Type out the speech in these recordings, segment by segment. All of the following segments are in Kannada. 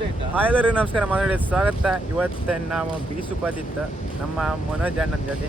ಹಾಯ್ ಎಲ್ಲರಿಗೂ ನಮಸ್ಕಾರ ಮಾತಾಡಿ ಸ್ವಾಗತ. ಇವತ್ತು ನಾವು ಬೀಸುಪತಿತ್ತ ನಮ್ಮ ಮನೋಜ್ ಅಣ್ಣನ ಜೊತೆ.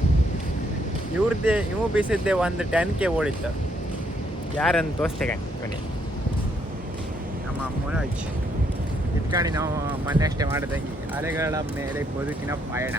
ಇವ್ರದ್ದೇ ಇವು ಬೀಸಿದ್ದೆ ಒಂದು ಟೆನ್ ಕೆ ಓಡಿತ್ತು. ಯಾರನ್ನು ತೋರಿಸ್ತೇವೆ ಬನ್ನಿ. ನಮ್ಮ ಮನೋಜ್. ಇದ್ಕೊಂಡು ನಾವು ಮೊನ್ನೆ ಅಷ್ಟೇ ಮಾಡಿದಂಗೆ. ಅಲೆಗಳ ಮೇಲೆ ಬದುಕಿನ ಪಯಣ.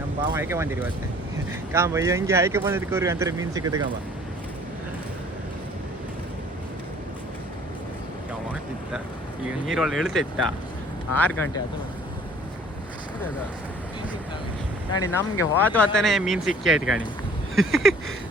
ನಮ್ಮ ಬಾವ ಆಯ್ಕೆ ಬಂದಿರಿ ಇವತ್ತು. ಕಾಂಬ ಹೆಂಗೆ ಆಯ್ಕೆ ಬಂದಿದ್ದಕ್ಕೆ ಅವ್ರಿಗೆ ಅಂತಾರೆ ಮೀನು ಸಿಕ್ಕದು ಕಾಂಬ ಇತ್ತ ಈಗ ನೀರೊಳಗೆ ಇಳ್ತಿತ್ತ ಆರು ಗಂಟೆ ಆಯ್ತು ಕಾಣಿ ನಮಗೆ ಹೋದ ಹೊತ್ತನೇ ಮೀನು ಸಿಕ್ಕಿ ಆಯ್ತು ಕಾಣಿ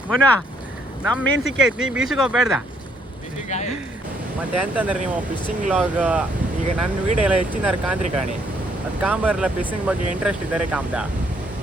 ಮನು ನಮ್ಮ ಮೀನು ಸಿಕ್ಕಿ ಆಯ್ತು. ನೀ ಬೀಸಿಗೆ ಬೇಡ್ದ ಮತ್ತೆ ಎಂತಂದ್ರೆ ನೀವು ಫಿಶಿಂಗ್ ಲಾಗ್, ಈಗ ನನ್ನ ವೀಡಿಯೋ ಎಲ್ಲ ಹೆಚ್ಚಿನಾರು ಕಾಂತ್ರಿ ಕಾಣಿ ಅದು ಕಾಂಬರ್ಲ ಫಿಶಿಂಗ್ ಬಗ್ಗೆ ಇಂಟ್ರೆಸ್ಟ್ ಇದ್ದಾರೆ ಕಾಮ್ದ?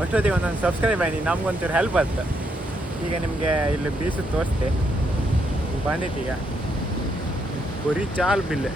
ಅಷ್ಟೊತ್ತಿಗೆ ಒಂದೊಂದು ಸಬ್ಸ್ಕ್ರೈಬ್ ಆಯ್ತು ನಮ್ಗೊಂಚೂರು ಹೆಲ್ಪ್ ಆಯ್ತು. ಈಗ ನಿಮಗೆ ಇಲ್ಲಿ ಬೀಸು ತೋರಿಸ್ತೆ ಬಂದಿತ್ತು ಈಗ. ಬರೀ ಚಾಲ್ ಬಿಲ್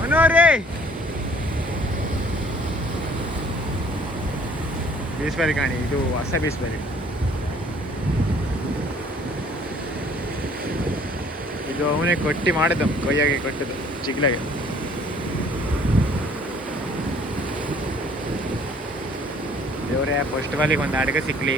ಮನೋರೇ! ಬೀಸ್ಬರಿ ಕಾಣಿ, ಇದು ಹೊಸ ಬೀಸ್ಬರಿ. ಇದು ಅವನೇ ಕೊಟ್ಟಿ ಮಾಡಿದ್ದು ಕೈಯಾಗೆ ಕೊಟ್ಟಿದ್ದು, ಚಿಗ್ಲಾಗೆ. ದೇವ್ರೆ ಫಸ್ಟ್ ಬಾಲಿಗೆ ಒಂದು ಅಡುಗೆ ಸಿಕ್ಲಿ.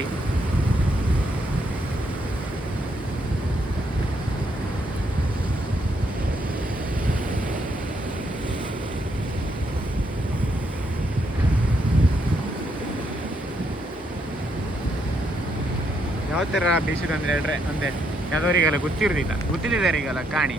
ಯಾವ ಥರ ಬೀಸಿರು ಅಂದ್ರೆ ಹೇಳ್ರೆ, ಅಂದರೆ ಯಾವ್ದವರಿಗೆಲ್ಲ ಗೊತ್ತಿರೋದಿಲ್ಲ. ಗೊತ್ತಿಲ್ಲದವರಿಗೆಲ್ಲ ಕಾಣಿ.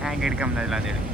ಹ್ಯಾಂಗೆ ಹಿಡ್ಕೊಂಬದಿಲ್ಲ ಅಂತೇಳಿ.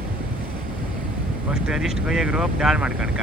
ಫಸ್ಟ್ ಅದಿಷ್ಟು ಕೈಯಾಗ ರೋಪ್ ದಾಳ್ ಮಾಡ್ಕಡ್ಕ.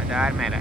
ಅದಾದ್ಮೇಲೆ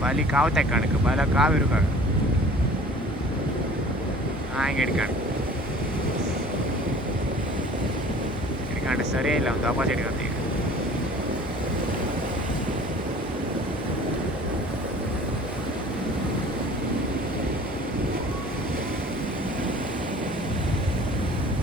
ಬಾಲಿ ಕಾವು ತಕ್ಕಣಕ್ಕೆ, ಬಲ ಕಾವು ಇರುಕಾಗ. ಹಂಗೆ ಹಿಡ್ಕೊಂಡು. ಹಿಡ್ಕೊಂಡು ಸರಿ ಇಲ್ಲ ಒಂದು ವಾಪಸ್ ಹಿಡ್ಕೊಂತ ಈಗ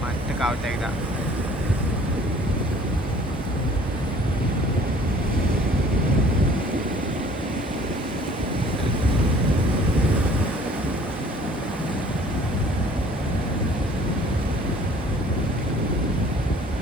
ಮತ್ತೆ ಕಾವು ತೆಗ್ದ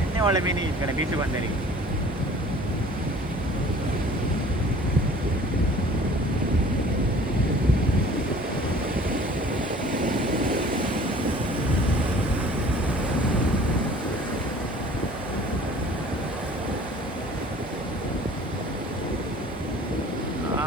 ಎಣ್ಣೆ ಒಳ್ಳೆ ಮೀನು ಈ ಕಡೆ ಬೀಸಿ ಬಂದರಿ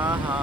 ಆಹಾಹಾ.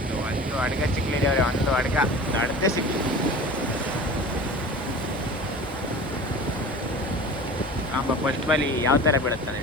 ಇದು ಒಂದು ಅಡ್ಗ ಚಿಕ್ಕಲಿದವ್ರೆ ಒಂದು ಅಡ್ಗ ದಡ್ದೆ ಸಿಕ್ತು ಕಾಂಬ ಫಸ್ಟ್ ಬಾಲಿ ಯಾವ ಥರ ಬೀಳುತ್ತಾನೆ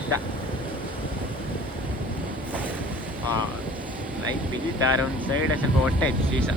ಇಷ್ಟ? ಹಾಂ ಲೈಟ್ ಬಿದ್ದಿದ್ದಾರೆ ಒಂದು ಸೈಡ್ ಸ್ವಲ್ಪ ಹೊಟ್ಟೆ ಇತ್ತು ಸೀಸ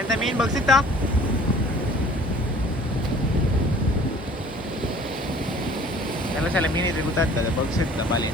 ಎಂತ, ಮೀನು ಬಗ್ಸಿತ್ತಾ? ಎಲ್ಲ ಸಲ ಮೀನಿದ್ರೆ ಗೊತ್ತಾಗ್ತದೆ ಬಗ್ಸಿತ್ತ ಬಾಲಿ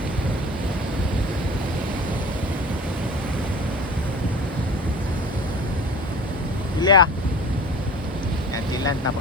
ಇಲ್ಲಯಾ ಎಂತ ಇಲ್ಲ ಅಂತಪ್ಪ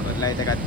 ಬದಲಾಯ್ತ ಕತ್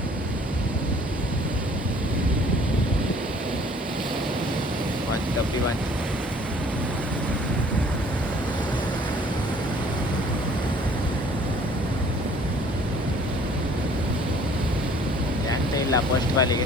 ಒಂದು ಡಬ್ಬಿ ಬಂತು ಇಲ್ಲ ಫಸ್ಟ್ ಬಾಲಿಗೆ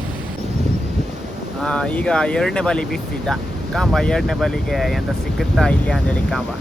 ಈಗ ಎರಡನೇ ಬಾಲಿ ಬಿಸ್ತಿದ್ದ ಕಾಂಬ ಎರಡನೇ ಬಾಲಿಗೆ ಎಂತ ಸಿಕ್ಕುತ್ತಾ ಇಲ್ಲಿ ಅಂತೇಳಿ ಕಾಂಬ.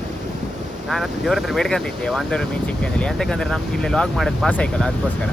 ನಾನು ಹತ್ರ ದೇವ್ರ ಹತ್ರ ಬೇಡ್ಕೊಂತಿದ್ದೆ ಒಂದೂರು ಮೀನು ಸಿಕ್ಕಂದೇಳಿ ಎಂತಕ್ಕಂದ್ರೆ ನಮ್ಗೆ ಇಲ್ಲಿ ಲಾಗ್ ಮಾಡೋದು ಪಾಸ್ ಆಯ್ಕಲ್ಲ ಅದಕ್ಕೋಸ್ಕರ.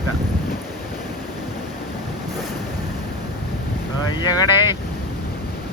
ಇತ್ತ. ಅಯ್ಯಗಡೆ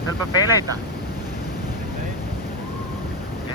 ಸ್ವಲ್ಪ ಫೇಲ್ ಆಯ್ತಾ?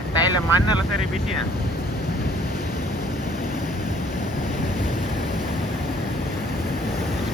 ಎಂತ ಇಲ್ಲ ಮಣ್ಣೆಲ್ಲ ಸರಿ ಬಿಸಿನ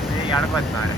ಗಾಡಿ ಆಡ್ಕೋತ ನಾಳೆ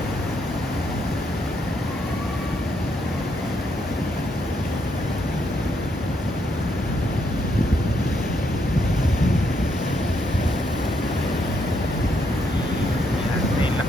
ಇಲ್ಲ.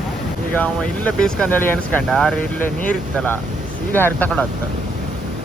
ಈಗ ಅವ ಇಲ್ಲೇ ಬೀಸ್ಕೊಂಡೇಳಿ ಎಣಿಸ್ಕೊಂಡ. ಆದ್ರೆ ಇಲ್ಲೇ ನೀರಿತ್ತಲ್ಲ ಸೀರೆ ಹಾರಿ ತಗೊಳತ್ತ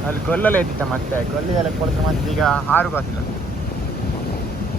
ಅಲ್ಲಿ ಗೊಲ್ಲಲ್ಲೇ ಇದ್ದಿತ್ತ ಮತ್ತೆ. ಗೊಲ್ಲಿಗೆಲ್ಲ ಕೊಡ್ತು ಮತ್ತೆ ಈಗ ಹಾರು ಗೊತ್ತಿಲ್ಲ.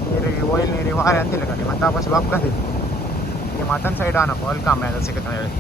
ನೀರಿಗೆ ಓಯಿಲ್ ನೀರಿಗೆ ಹಾರಿ ಅಂತಿಲ್ಲ ಕಣಿ. ಮತ್ತೆ ವಾಪಸ್ ವಾಪಸ್ ಈಗ ಮಟನ್ ಸೈಡ್ ಆನ ವೆಲ್ಕಮ್ ಅದು ಸಿಗುತ್ತೆ ಹೇಳಿ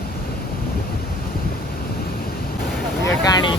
ಈಗ ಕಾಣಿ,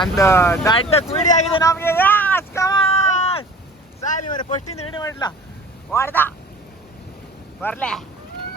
ಒಂದು ದೊಡ್ಡ ಕುಡಿ ಆಗಿದೆ ನಮಗೆ. ಸಾಲಿ ಮರೆ ಫಸ್ಟಿಂದ ವಿಡಿಯೋ ಮಾಡಿಲ್ಲ ಹೊಡೆದ ಬರ್ಲೆ?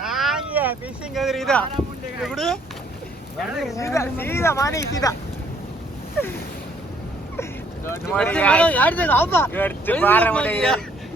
ಹಾಗೆ ಫಿಶಿಂಗ್ ಅಂದ್ರೆ ಇದು? ಬಿಡು. ಸೀದಾ ಸೀದಾ ಮಾನಿ ಸೀದಾ.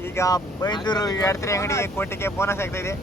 ಈಗ ಬೈಂದೂರು ಎಡ್ತ್ರಿ ಅಂಗಡಿ ಕೋಟಿಗೆ ಬೋನಸ್ ಆಗ್ತಾ ಇದೆ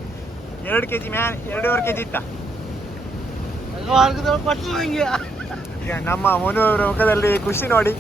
ಎರಡು ಕೆಜಿ ಮ್ಯಾನ್ ಎರಡೂವರೆ ಕೆಜಿ ಇತ್ತ. ಈಗ ನಮ್ಮ ಮುನ್ನೂರು ಮುಖದಲ್ಲಿ ಖುಷಿ ನೋಡಿ.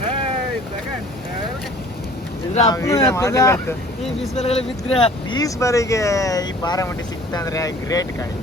ಬೀಸ್ ಬರಿಗೆ ಈ ಬಾರಮುಂಡಿ ಸಿಕ್ತ ಅಂದ್ರೆ ಗ್ರೇಟ್ ಕಾಯಿ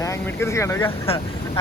ಹೆಂಗ್ ಮಿಟ್ಕಿಸ್ಕೊಂಡು ಈಗ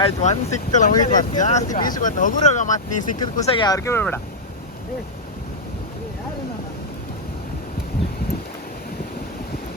ಆಯ್ತು ಒಂದ್ ಸಿಕ್ತಲ್ಲ ಮುಗಿತ್ ಮತ್ತೆ ಜಾಸ್ತಿ ಬೀಸ್ ಬಂತು ಹೋಗುರಾಗ ಮತ್ತೆ ನೀ ಸಿಕ್ಕಿದ ಕುಸಾಗೆ ಅವ್ರಿಗೆ ಬಿಡ್ಬೇಡ.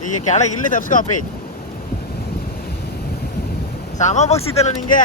ಈಗ ಕೆಳಗೆ ಇಲ್ಲೇ ತಪ್ಸ್ಕೋ ಅಪ್ಪಿ. ಸಾಮ ಬಗ್ಸಿದ್ದಲ್ಲ ನಿಂಗೆ?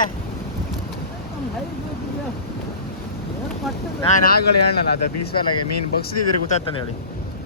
ನಾನು ಆಗಲೇ ಹೇಳಲ್ಲ ಅದು ಬೀಸ್ ಮೇಲಾಗೆ ಮೀನು ಬಗ್ಸಿದ್ರೆ ಗೊತ್ತಾಗ್ತಾನೆ ಹೇಳಿ.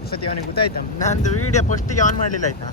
ಸತಿ ಅವನಿಗೆ ಗೊತ್ತಾಯ್ತಾ? ನಂದು ವೀಡಿಯೋ ಫಸ್ಟಿಗೆ ಆನ್ ಮಾಡಲಿಲ್ಲ ಆಯ್ತಾ?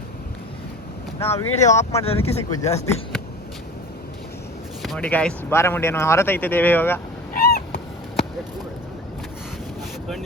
ನಾ ವಿಡಿಯೋ ಆಫ್ ಮಾಡಿದಕ್ಕೆ ಸಿಕ್ಕು ಜಾಸ್ತಿ. ನೋಡಿ ಗಾಯ್ಸ್ ಬಾರಮುಂಡಿಯನ್ನು ಹೊರ ತೆಗಿತಿದ್ದೇವೆ ಇವಾಗ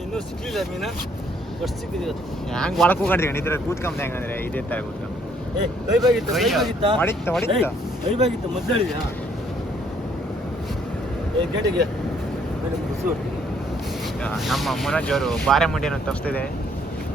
ಇನ್ನೂ ಸಿಗ್ಲಿಲ್ಲ ಮೀನ. ಫಸ್ಟ್ ಸಿಕ್ಕಿದೆ ಹ್ಯಾಂಗೆ ಒಳಗೆ ಕೂತ್ಕೊಂಡಿದ್ದೀನಿ ಇದ್ರೆ ಕೂತ್ಕೊಂಬ ಹೆಂಗಂದ್ರೆ ಇದೇ ತರ ಕೂತ್ಕೊಂಡು ಏ ಕೈ ಬಾಗಿತ್ತ ಕೈ ಬಾಗಿತ್ತ? ಹೊಡಿತ ಹೊಡಿತ. ಏಯ್, ಕೈ ಬಾಗಿತ್ತ ಮೊದಲಿದ್ಯಾ ಏ ಗೇಟಿಗೆ ನಮ್ಮ ಮುನಜ್ ಅವರು ಬಾರಮುಂಡಿಯನ್ನು ತಪ್ಪಿಸ್ತಿದೆ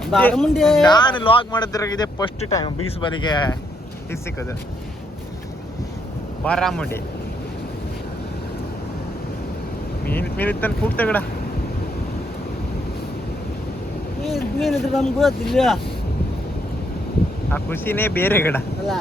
ಬಾರಮುಂಡಿ ನಾನು ಲಾಗ್ ಮಾಡಿದ್ರಾಗಿದೆ ಇದೆ ಫಸ್ಟ್ ಟೈಮ್ ಬೀಸ್ ಬರಿಗೆ ಇದು ಸಿಕ್ಕದು ಬಾರಾಮುಂಡಿ. ಮೀನ್ ಮೀನ್ ಇತ್ತಲ್ಲಿ ಕೂಗ್ತ ಗಿಡ ಮೀನಿದ್ರೆ ನಮ್ಗೆ ಗೊತ್ತಿಲ್ಲ ಆ ಖುಷಿನೇ ಬೇರೆ ಗಡ. ಅಲ್ಲ.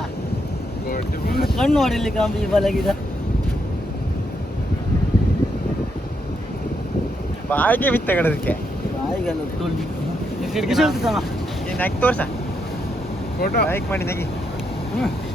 ಕಣ್ಣು ಹೊಡಿಲಿ ಕಾಂಬಿ ಬಲಗಿದ ಬಾಯಿಗೆ ಬಿತ್ತ ಕಡದಕ್ಕೆ ಹಾಕಿ ತೋರ್ಸ? ಫೋಟೋ ಲೈಕ್ ಮಾಡಿ ತೆಗಿ.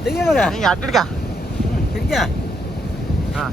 ತೆಗಿ ಮಗ. ನೀ ಅಟ್ಟಿಡ್ಕ ತಿರ್ಗ್ಯ ಹಾ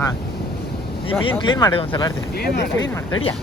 ಹಾಂ. ಈ ಮೀನ್ ಕ್ಲೀನ್ ಮಾಡಿ ಒಂದ್ಸಲ ಕ್ಲೀನ್ ಮಾಡಿ. ತಡಿಯಾ.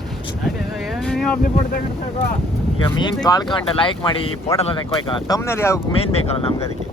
ಈಗ ಮೀನ್ ತೊಳ್ಕೊಂಡು ಲೈಕ್ ಮಾಡಿ ಫೋಟೋ ತೆಕ್ಕೋಯ್ಕಲ್ಲ ತಮ್ಮನಲ್ಲಿ ಯಾವ ಮೀನ್ ಬೇಕಲ್ಲ ನಮ್ಗೆ ಅದಕ್ಕೆ.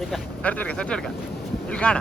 ತೆಗ್ಗ ಸರ್ತಿಡ್ಕ ಸರ್ತಿಡ್ಕ ಇಲ್ಲಿ ಕಾಣ.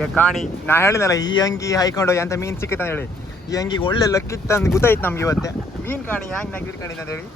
ಈಗ ಕಾಣಿ ನಾ ಹೇಳಿದಲ್ಲ ಈ ಅಂಗಿ ಹಾಯ್ಕೊಂಡು ಎಂತ ಮೀನ್ ಸಿಕ್ಕಿತ್ತ ಹೇಳಿ. ಈ ಅಂಗಿಗೆ ಒಳ್ಳೆ ಲಕ್ಕಿತ್ತ ಅಂತ ಗೊತ್ತಾಯ್ತು ನಮ್ಗೆ ಇವತ್ತೆ. ಮೀನ್ ಕಾಣಿ ಹ್ಯಾಂಗ್ ನಾಗ ಹಿಡ್ಕೊಂಡಿದ್ದ ಅಂತ ಹೇಳಿ.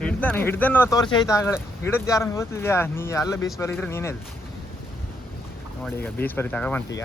ಹಿಡ್ದಾನೆ ಹಿಡ್ದನ್ನ ತೋರಿಸಿ ಆಯ್ತು ಆಗಳೆ ಹಿಡಿದ್ ಯಾರು ಗೊತ್ತಿದ್ಯಾ? ನೀ ಎಲ್ಲ ಬೀಸ್ ಬರಿ ಇದ್ರೆ ನೀನೇ ನೋಡಿ ಈಗ ಬೀಸ್ ಬರಿ ತಗೊಂಬಂತೀಗ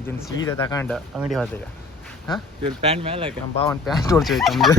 ಇದನ್ನ ಸೀದಾ ತಗೊಂಡು ಅಂಗಡಿ ಹೋದ ಹಾ? ಪ್ಯಾಂಟ್ ಮೇಲೆ ನಮ್ಮ ಬಾ ಒಂದು ಪ್ಯಾಂಟ್ ಹೊಡ್ಸೋಯ್ತು ನಮ್ದು.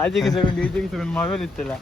ಆಚೆಗೆ ತಗೊಂಡು ಈಚೆಗೆ ತಗೊಂಡು ಮೊಬೈಲ್ ಇತ್ತಲ್ಲ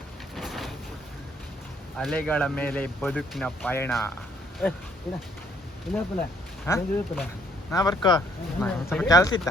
ಅಲೆಗಳ ಮೇಲೆ ಬದುಕಿನ ಪಯಣ? ನಾ ಬರ್ಕೋ. ಸ್ವಲ್ಪ ಕೆಲಸ ಇತ್ತ?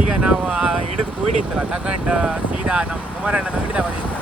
ಈಗ ನಾವು ಹಿಡಿದು ಕೂಡಿತ್ತಲ್ಲ ತಗೊಂಡು ಸೀದಾ ನಮ್ಮ ಕುಮಾರಣ್ಣನ ಹಿಡಿದ ತಗೊಂಡಿತ್ತು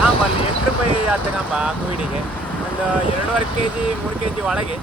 ನಾವು ಅಲ್ಲಿ ಎಂಟು ರೂಪಾಯಿ ಆದ ನಮ್ಮ ಕೂಡಿಗೆ ಒಂದು ಎರಡೂವರೆ ಕೆ ಜಿ ಮೂರು ಕೆ ಜಿ ಒಳಗೆ.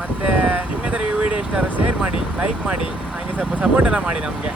ಮತ್ತು ನಿಮ್ಮೆದ್ರೆ ಈ ವಿಡಿಯೋ ಇಷ್ಟ ಶೇರ್ ಮಾಡಿ ಲೈಕ್ ಮಾಡಿ ಹಾಗೆ ಸ್ವಲ್ಪ ಸಪೋರ್ಟ್ ಎಲ್ಲ ಮಾಡಿ ನಮಗೆ.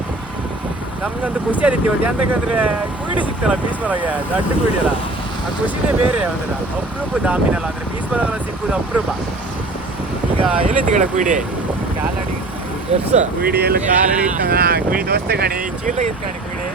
ನಮ್ಗಂತೂ ಖುಷಿ ಆದಿತ್ತು ಇವತ್ತು ಎಂತಕ್ಕಂದ್ರೆ ಕುಯ್ಡಿ ಸಿಗ್ತಲ್ಲ ಬೀಚ್ ದಟ್ಟು ದೊಡ್ಡ ಕುಯ್ಡಿ ಅಲ್ಲ. ಆ ಖುಷಿನೇ ಬೇರೆ ಒಂದಲ್ಲ ಅಪರೂಪ ದಾಮಿನಲ್ಲ ಅಂದರೆ ಬರೋಲ್ಲ ಸಿಕ್ಕುದು ಅಪರೂಪ. ಈಗ ಎಲ್ಲಿತ್ತು ಗಿಡ ಕುಯ್ಡಿ ಕಾಲಡಿ. ಕುಯ್ಡಿ ಎಲ್ಲ ಕಾಲಡಿ ಕುಯ್ಡಿ ದೋಸ್ತ ಕಣಿ ಚೀಲ ಇತ್ಕಣಿ ಕುಯ್ಡಿ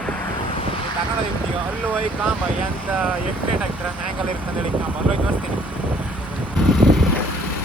ತಗೊಂಡೋಗಿ ಈಗ ಅಲ್ಲೂ ಹೋಗಿ ಕಾಂಬ ಎಂತ ಎಕ್ಸ್ಪ್ಲೇಟ್ ಆಗ್ತಾರ ಹ್ಯಾಂಗಲ್ಲ ಇರ್ತಂತ ಹೇಳಿ ಕಾಂಬ. ಅಲ್ಲೋಗಿ ತೋರಿಸ್ತೀನಿ.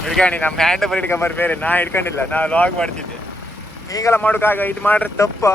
ಹಿಡ್ಕಣಿ ನಮ್ಮ ಹ್ಯಾಂಡ್ ಬರ್ ಹಿಡ್ಕೊಂಬರ್ ಬೇರೆ ನಾ ಹಿಡ್ಕೊಂಡಿಲ್ಲ ನಾ ಲಾಗ್ ಮಾಡ್ತಿದ್ದೆ. ಹೀಗೆಲ್ಲ ಮಾಡೋಕ್ಕಾಗ ಇದು ಮಾಡ್ರೆ ತಪ್ಪು.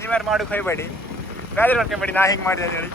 ನೀವ್ಯಾರು ಮಾಡೋಕೆ ಹೋಗ್ಬೇಡಿ ಬೇರೆ ಮಾಡಿ ನಾ ಹಿಂಗೆ ಮಾಡಿದೆ ಅಂತ ಹೇಳಿ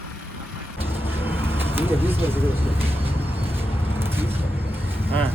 ಹಾಂ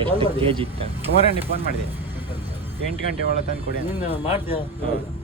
ಎಷ್ಟು ಕೆ ಜಿ ಇತ್ತು ಕುಮಾರಣ್ಣಿ ಫೋನ್ ಮಾಡಿದೆ. ಎಂಟು ಗಂಟೆ ಒಳಗೆ ತಂದು ಕೊಡಿ ನಿನ್ನ ನೀನು ಮಾಡ್ತೀಯ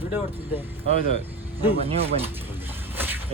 ವಿಡಿಯೋ ಹೊಡ್ತಿದ್ದೆ. ಹೌದು. ನೀವು ಬನ್ನಿ.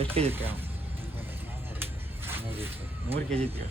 ಎಷ್ಟು ಕೆ ಜಿ ಇತ್ತು? ಮೂರು ಕೆ ಜಿ ಇತ್ತು.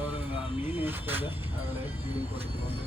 ಮೀನು ಎಷ್ಟದ ಆಗಲೇ ಮೀನು ಕೊಡ್ಕೊಂಡು.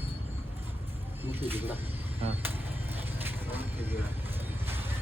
ಹಾಂ.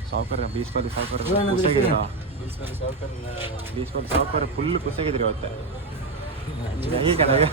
ಸಾವುಕಾರ ಬೀಸ್ಪಾಲಿ ಸಾವುಕಾರ ಇವಾಗ ಬೀಸ್ಪಾಲಿ ಸಾವುಕಾರ ಬೀಸ್ಪಾಲಿ ಸಾವುಕಾರ ಫುಲ್ ಕುಸಾಗಿದ್ರಿ ಅವತ್ತೆ ಕಡೆ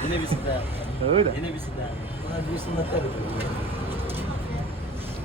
ಹೌದಾ?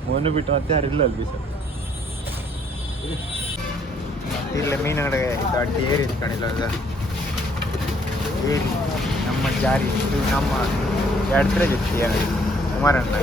ಮೊನ್ನೆ ಬಿಟ್ಟು ಮತ್ತೆ ಯಾರು ಇಲ್ಲ ಅಲ್ಲಿ ಬೀಸ ಇಲ್ಲ ಮೀನುಗಡೆ ಅಡ್ಡಿ ಏರಿ ಇಟ್ಕೊಂಡಿಲ್ಲ ಅದು ಏರಿ ನಮ್ಮ ಜಾರಿ ಇದು ನಮ್ಮ ಎಡ್ರೆ ಜೊತೆ ಏನು ಕುಮಾರಣ್ಣ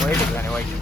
ವೈಟ್ ಇದ್ದಾನೆ ವೈಟ್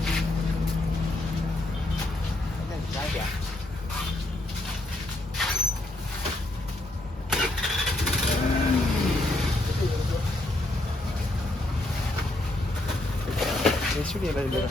ಎಷ್ಟು ಎಲ್ಲ ಇಲ್ಲ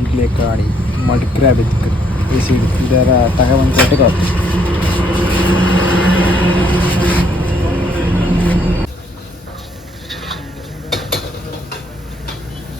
ಈಗಲೇ ಕಾಡಿ ಮಡ್ ಬಿಸಿ ಇದರ ತಗೊಂಡು ಕೊಟ್ಟಿಗೆ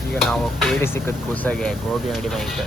ಈಗ ನಾವು ಕೂಡಿ ಸಿಕ್ಕದ ಕೂಸಾಗೆ ಗೋಬಿ ಅಂಗಡಿ ಬಂದಿತ್ತು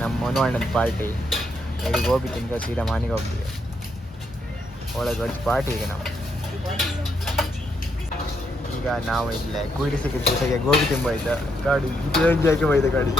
ನಮ್ಮ ಮನು ಪಾರ್ಟಿ. ಈಗ ಗೋಬಿ ತಿಂದ ಸೀದಾ ಮಾನಿಗೆ ಹೋಗ್ತೀವಿ. ಒಳಗೆ ದೊಡ್ಡ ಪಾರ್ಟಿ ಈಗ ನಾವು ಈಗ ನಾವು ಇಲ್ಲೇ ಕೂಡಿ ಸಿಕ್ಕಿದ ಕೂಸಾಗೆ ಗೋಬಿ ತಿಂಬೋಯ್ತು ಗಾಡಿ ಜಾಕೆ ಹೋಯ್ತು ಗಾಡಿ.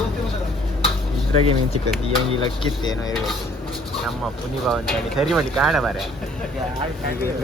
ಇದ್ರಾಗೆ ಮೀನು ಸಿಕ್ಕದ್ದು ಲಕ್ಕಿತ್ತು ಲಕ್ಕಿತ್ತೇನೋ ಇರಬೇಕು. ನಮ್ಮ ಪುನಿ ಅಂತ ಗಾಡಿ ಸರಿ ಮಾಡಿ ಕಾಣ ಬಾರೆ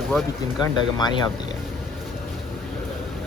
ಗೋಬಿ ತಿನ್ಕೊಂಡಾಗ ಮಾನಿ ಹೋಗ್ತೀವಿ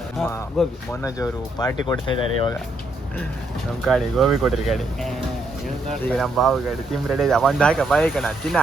ನಮ್ಮ ಹಾ, ಗೋಬಿ. ಮೊನ್ನಜ್ ಅವರು ಪಾರ್ಟಿ ಕೊಡ್ತಾ ಇದ್ದಾರೆ ಇವಾಗ. ನಮ್ಮ ಗಾಡಿ ಗೋಬಿ ಕೊಡ್ರಿ ಗಾಡಿ. ಈಗ ನಮ್ಮ ಬಾವು ಗಾಡಿ ತಿಮ್ ರೆಡಿ ಇದೆ. ಒಂದು ಹಾಕ ಬಾಯಿ ಕಣ ತಿನ್ನ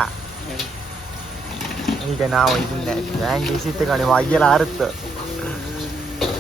ಈಗ ನಾವು ಇದನ್ನೇ ಹ್ಯಾಂಗ್ ಇಸಿತ್ತು ಕಣಿ ಅಗ್ಗೆಲ್ಲ ಆರುತ್ತು.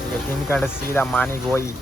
ಈಗ ತಿನ್ಕೊಂಡು ಸೀದಾ ಮಾನಿಗೆ ಹೋಗಿ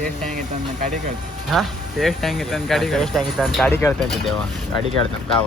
ಟೇಸ್ಟ್ ಹೆಂಗಿತ್ತು ಅಂತ ಗಾಡಿ ಕೇಳ್ತು ಹಾ? ಟೇಸ್ಟ್ ಹೆಂಗಿತ್ತು ಅಂತ ಗಾಡಿ ಟೇಸ್ಟ್ ಹೆಂಗಿತ್ತು ಅಂತ ಗಾಡಿ ಕೇಳ್ತಾ ಇದ್ದೇವ ಗಾಡಿ ಕೇಳ್ತಾನೆ ಕಾವ.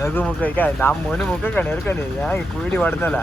ನಗು ಮುಖ ಈಗ ನಮ್ಮ ಮನೆ ಮುಖ ಕಡೆ ಎರ್ಕಣಿ ಯಾಕೆ ಕೂಡಿ ಹೊಡೆದಲ್ಲ.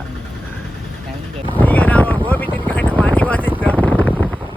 ಈಗ ನಾವು ಗೋಬಿ ತಿನ್ಕೊಂಡು ಮನೆಗೆ ಹೋಗಿದ್ದು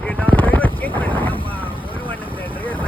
ಈಗ ನಾವು ಡ್ರೈವರ್ ಚೇಂಜ್ ಮಾಡಿ ನಮ್ಮ ಮೂರು ಅಣ್ಣಂದು ಡ್ರೈವರ್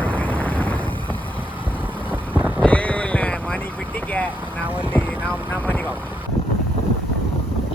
ಮನೆಗೆ ಬಿಟ್ಟಿಗೆ ನಾವಲ್ಲಿ ನಾವು ನಮ್ಮ ಮನೆಗೆ ಹೋಗ್ತೀವಿ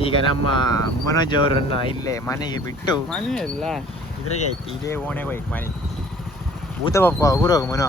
ಈಗ ನಮ್ಮ ಮನೋಜ್ ಅವರನ್ನ ಇಲ್ಲೇ ಮನೆಗೆ ಬಿಟ್ಟು ಮನೆ ಇಲ್ಲ ಇದ್ರಾಗೆ ಆಯ್ತು ಇದೇ ಓಣೆಗೆ ಹೋಯ್ತು ಮನೆ. ಭೂತ ಬಪ್ಪ ಊರೋಗ ಮನೋ.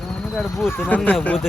ನನಗಾಡು ಭೂತ ನನ್ನ ಭೂತ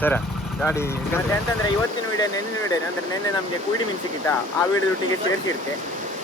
ಸರ ಗಾಡಿ ಮತ್ತೆ ಅಂತಂದ್ರೆ ಇವತ್ತಿನ ವಿಡಿಯೋ ನೆನ್ನೆ ವಿಡಿಯೋ ಅಂದ್ರೆ ನೆನ್ನೆ ನಮಗೆ ಕೂಡಿ ಮೀನು ಸಿಕ್ಕಿತ್ತ? ಆ ವಿಡಿಯೋದೊಟ್ಟಿಗೆ ಸೇರಿಸಿರುತ್ತೆ.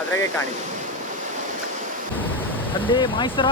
ಅದ್ರಾಗೆ ಕಾಣಿ ಅಲ್ಲೇ ಮೈಸೂರ?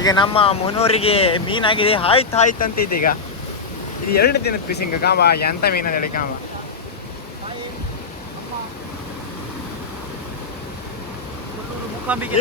ಈಗ ನಮ್ಮ ಮುನೂರಿಗೆ ಮೀನಾಗಿದೆ. ಆಯ್ತು ಆಯ್ತು ಅಂತ ಇದೆ ಈಗ ಇದು ಎರಡು ದಿನದ ಫಿಶಿಂಗ್ ಕಾಮ? ಎಂತ ಮೀನು ಹೇಳಿ, ಕಾಮ?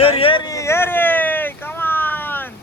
ಏರಿ ಏರಿ ಏರಿ ಕಮಾನ್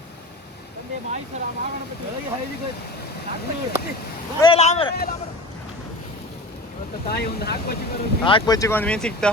ಹಾಕಿ ಬಚ್ಚಿಗೆ ಒಂದು ಮೀನು ಸಿಕ್ತ.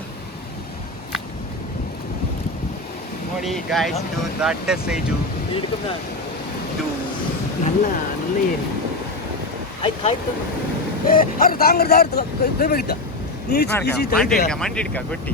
ನೋಡಿ ಗಾಯ್ಸ್ ಇದು ದೊಡ್ಡ ಸೈಜು ಇದು ನಲ್ಲ ನಲ್ಲ ಏರಿ ಆಯ್ತು ಆಯ್ತು. ಅವ್ರು ತಾಂಗ್ರ ದಾರ ಕೈ ಬೇಕಿತ್ತ ಹಿಡ್ಕ ಗೊಟ್ಟಿ.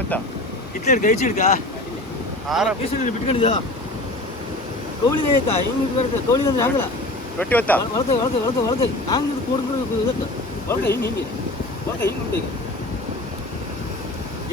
ಗೊತ್ತಾ ಹಿಡ್ಕ ಬಿಟ್ಕೊಂಡಿದ್ದ ಕೌಳಿಗೆ ಆಯ್ತಾ? ಹಿಂಗೆ ಇಟ್ಕೊಳ್ತ ಕೌಳಿಗೆ ಅಂದ್ರೆ ಹಂಗಲ್ಲ. ರೊಟ್ಟಿ ಗೊತ್ತಾ ಹಂಗೆ ಇದಕ್ಕೆ ಹೊರಗೆ ಹಿಂಗೆ ಹಿಂಗೆ. ಹೊರಗೆ ಹಿಂಗೆ ಉಂಟು ಈಗ.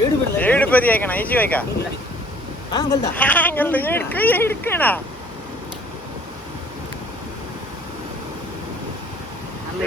ಏಡು ಬಿಡಲ್ಲ ಏಡು ಬದಿ ಆಯ್ಕಣ ಈಜಿ ಆಯ್ಕ. ಹಂಗಲ್ಲ ಏಳು ಕೈ ಹಿಡ್ಕಣ.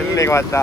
ಎಲ್ಲಿಗೆ ಗೊತ್ತಾ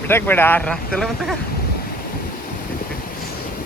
ಬಿಡಕ್ ಬೇಡ ರಾತ್ರಿ ಮತ್ತೆ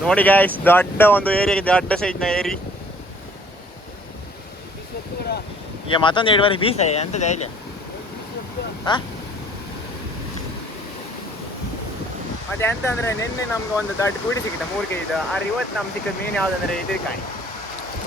ನೋಡಿ ಗಾಯ್ಸ್ ದೊಡ್ಡ ಒಂದು ಏರಿಯಾ ದೊಡ್ಡ ಸೈಜ್ನ ಏರಿ. ಈಗ ಮತ್ತೊಂದು ಎರಡು ಬಾರಿ ಬೀಸ, ಎಂತದ ಇಲ್ಲ ಹಾ? ಮತ್ತೆ ಎಂತ ಅಂದ್ರೆ ನಿನ್ನೆ ನಮ್ಗೆ ಒಂದು ದೊಡ್ಡ ಕೂಡಿ ಸಿಕ್ಕಿದೆ ಮೂರು ಕೆ ಜಿದು ಆದ್ರೆ ಇವತ್ತು ನಮ್ಗೆ ಸಿಕ್ಕಿದ ಮೀನು ಯಾವ್ದಂದ್ರೆ ಇದ್ರ ಕಾಣಿ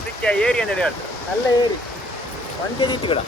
ಸಿಕ್ಕ ಏರಿ ಅಂತ ಹೇಳಿ ಹೇಳ್ತಾರೆ ಅಲ್ಲ ಏರಿ. ಒಂದು ಕೆ ಜಿ ಇತ್ತು ಕೂಡ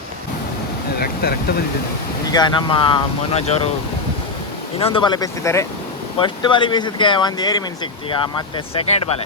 ರಕ್ತ ರಕ್ತ ಬಂದಿದೆ. ಈಗ ನಮ್ಮ ಮನೋಜ್ ಅವರು ಇನ್ನೊಂದು ಬಲೆ ಬೀಸ್ತಿದ್ದಾರೆ. ಫಸ್ಟ್ ಬಲೆ ಬೀಸಿದ್ಕೆ ಒಂದು ಏರಿ ಮೀನು ಸಿಕ್ತು ಈಗ ಮತ್ತೆ ಸೆಕೆಂಡ್ ಬಲೆ.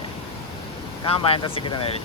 ಕಾಂಬ ಅಂತ ಸಿಕ್ಕಿದೆ ಹೇಳಿ.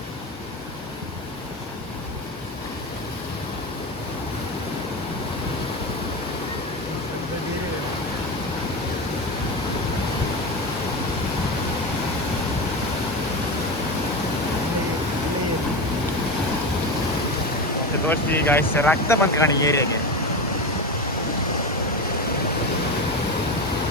ತೋರಿಸಿ ಈಗ ರಕ್ತ ಬಂತು ಕಾಣಿ ಏರಿಯಾಗೆ.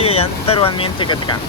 ಈಗ ಎಂತರು ಒಂದು ಮೀನು ಸಿಕ್ಕತ್ತೆ ಕಾಣ.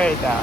ಆಯ್ತಾ?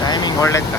ಟೈಮಿಂಗ್ ಒಳ್ಳೆತ್ತ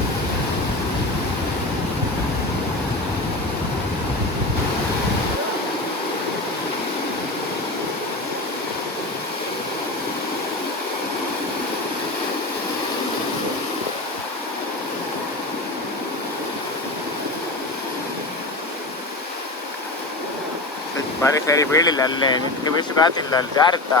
ಬಾರಿ ಸರಿ ಬೀಳಿಲ್ಲ ಅಲ್ಲೇ ನಿಂತ್ಗೆ ಬಿಸು ಕಾತಿಲ್ಲ ಅಲ್ಲಿ ಜಾರುತ್ತಾ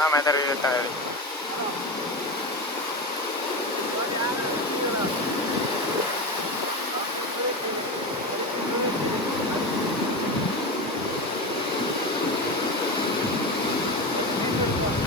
ಆಮೇಲೆ ಇರುತ್ತಾ ಹೇಳಿ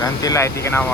ಅಂತಿಲ್ಲ ಆಯ್ತು ಈಗ ನಾವು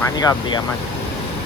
ಮನೆಗೆ ಹಬ್ಬ ಈಗ ಮತ್ತೆ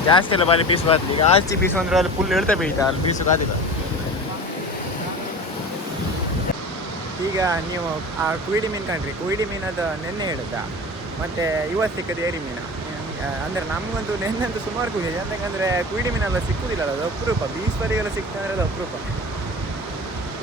ಜಾಸ್ತಿ ಎಲ್ಲ ಬರೀ ಬೀಸು ಬಾತ್ಲಿ ಈಗ ಆಚೆ ಬೀಸು ಅಂದ್ರೆ ಅಲ್ಲಿ ಫುಲ್ ಇಳ್ತಾ ಬೀಳ್ತಾ ಅಲ್ಲಿ ಬೀಸು ಈಗ ನೀವು, ಆ ಕುಯಿಡಿ ಮೀನು ಕಂಡ್ರಿ, ಕುಯಿಡಿ ಮೀನದ ನೆನ್ನೆ ಹಿಡಿದ ಮತ್ತು ಇವತ್ತು ಸಿಕ್ಕದ ಏರಿ ಮೀನು. ಅಂದರೆ ನಮಗಂತೂ ನೆನ್ನೆಂತೂ ಸುಮಾರು ಖುಷಿ ಯಾಕಂದರೆ ಕುಯಿಡಿ ಮೀನೆಲ್ಲ ಸಿಕ್ಕುದಿಲ್ಲ ಅದು ಅಪರೂಪ ಬೀಸ್ ಬರಿಗೆಲ್ಲ ಅಂದರೆ ಅದು ಅಪರೂಪ.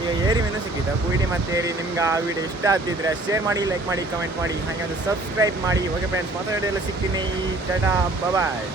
ಈಗ ಏರಿ ಮೀನು ಸಿಕ್ಕಿದ್ದ ಕುಯಿಡಿ ಮತ್ತು ಏರಿ, ನಿಮ್ಗೆ ಆ ವಿಡಿಯೋ ಇಷ್ಟ ಆಗ್ತಿದ್ರೆ ಶೇರ್ ಮಾಡಿ ಲೈಕ್ ಮಾಡಿ ಕಮೆಂಟ್ ಮಾಡಿ, ಹಾಗೆ ಅದು ಸಬ್ಸ್ಕ್ರೈಬ್ ಮಾಡಿ ಓಕೆ ಫ್ರೆಂಡ್ಸ್ ಮಾತಾಡಿ ಎಲ್ಲ ಸಿಗ್ತೀನಿ ಟಡಾ ಬಾಯ್